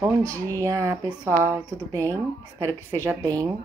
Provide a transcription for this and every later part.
Bom dia, pessoal, tudo bem? Espero que seja bem.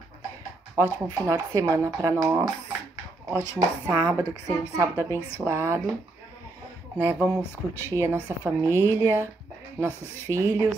Ótimo final de semana para nós. Ótimo sábado, que seja um sábado abençoado. Né? Vamos curtir a nossa família, nossos filhos.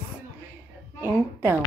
Então,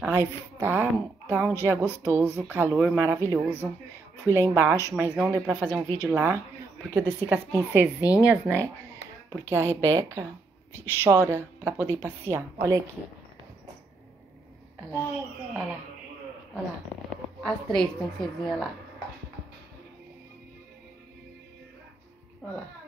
ai, tá, tá um dia gostoso, calor maravilhoso. Fui lá embaixo, mas não deu para fazer um vídeo lá, porque eu desci com as princesinhas, né? Porque a Rebeca chora para poder passear. Olha aqui. Olha lá. Olha lá. Olha lá. As três princesinhas lá. Olha lá.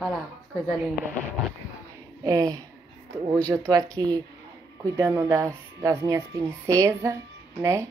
Olha lá, coisa linda. É, hoje eu tô aqui cuidando das, das minhas princesas, né?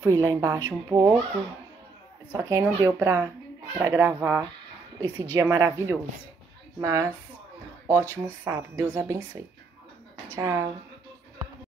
Fui lá embaixo um pouco, só que aí não deu pra, pra gravar esse dia maravilhoso. Mas ótimo sábado. Deus abençoe. Tchau.